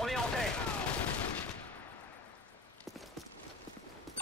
On est en tête.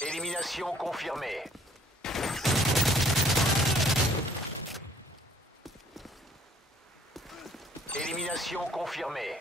Élimination confirmée. Contamination confirmée.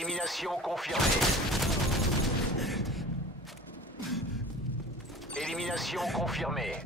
Élimination confirmée. Élimination confirmée.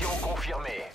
Élimination confirmée.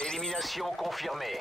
Élimination confirmée.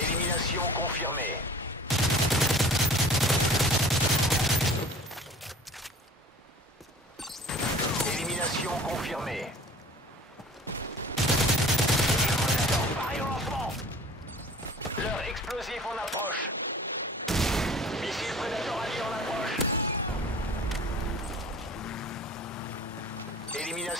Élimination confirmée.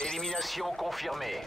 Élimination confirmée.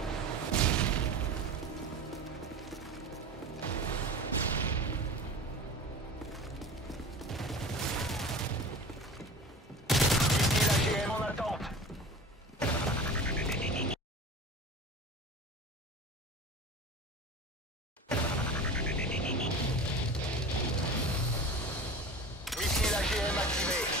Shield activate.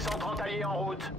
AC-130 alliés en route.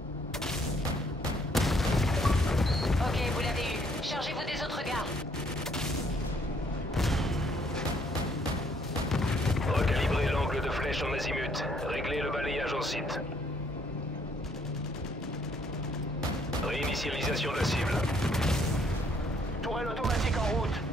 Ok, vous l'avez eu. Chargez-vous des autres gars. Recalibrer l'angle de flèche en azimut. Régler le balayage en site. Réinitialisation de la cible. Tourelle automatique en route.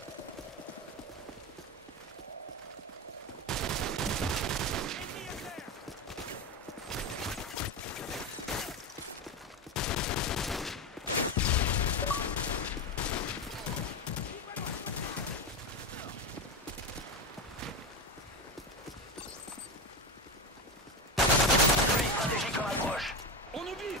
Stratégique en approche. On oublie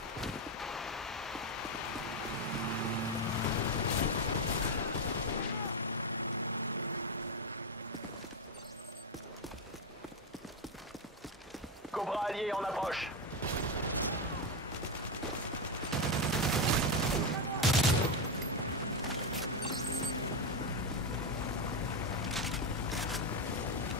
Cobra allié en approche.